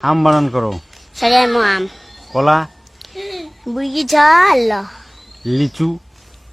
আম বানান করো। সেরেম আম। কলা বুইগি ঝাল লিচু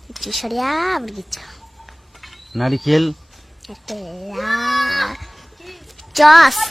লিচু সরিয়া বুইগি নারিকেল চাস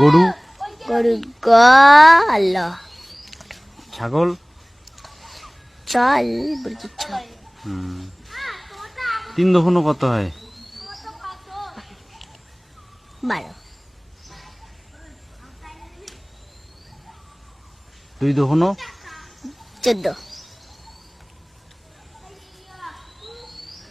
গরু গরু গাল ছাগল চাল বুইগি ছাগল তিন দফনও কত হয়? বারো। দুই দফনও Jodoh.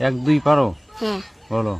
এক দুই পারো? হ্যাঁ। বলো।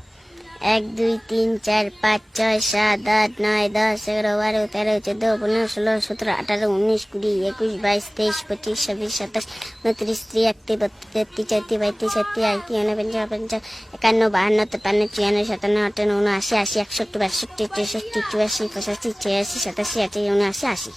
এক দুই তিন চার পাঁচ ছয় সাত আট নয় দশ এগারো বারো তেরো চোদ্দ পনেরো ষোলো সতেরো আঠারো উনিশ কুড়ি একুশ বাইশ তেইশ পঁচিশ ছাব্বিশ সাতাশ উনত্রিশ ত্রিশ একত্রিশ বত্রিশ তেত্রিশ চৌত্রিশ পঁয়ত্রিশ ছত্রিশ আটত্রিশ উনপঞ্চাশ পঞ্চাশ একান্ন বাহান্ন তেপান্ন চুয়ান্ন সাতান্ন আটান্ন উনআশি আশি একষট্টি বাষট্টি তেষট্টি চুরাশি পঁচাশি ছিয়াশি সাতাশি আটাশি উনআশি আশি।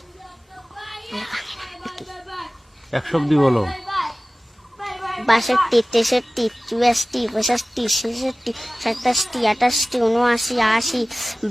অব্দি বলো। বাষট্টি, তেষট্টি, চুয়াশি, পঁয়ষট্টি, ছেষট্টি সাতাশটি আটাশটি উনআশি, আশি,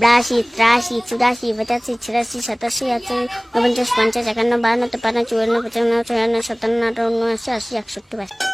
বিরাশি, ত্রাশি, চুরাশি, পঁচাশি, ছিয়াশি, সাতাশি আশি উনপঞ্চাশ, পঞ্চাশ, একান্ন, বাহান্ন তেপান্ন চুয়ান্ন, পঁচান্ন, ছয়ান্ন সাতান্ন আটান্ন, উনআশি, আশি, একষট্টি, বাষট্টি।